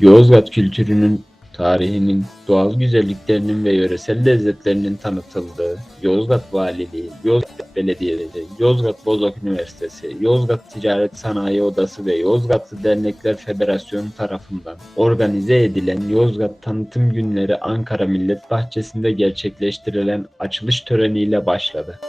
Yozgat kültürünün, tarihinin, doğal güzelliklerinin ve yöresel lezzetlerinin tanıtıldığı Yozgat Valiliği, Yozgat Belediyesi, Yozgat Bozok Üniversitesi, Yozgat Ticaret Sanayi Odası ve Yozgatlı Dernekler Federasyonu tarafından organize edilen Yozgat Tanıtım Günleri Ankara Millet Bahçesi'nde gerçekleştirilen açılış töreniyle başladı.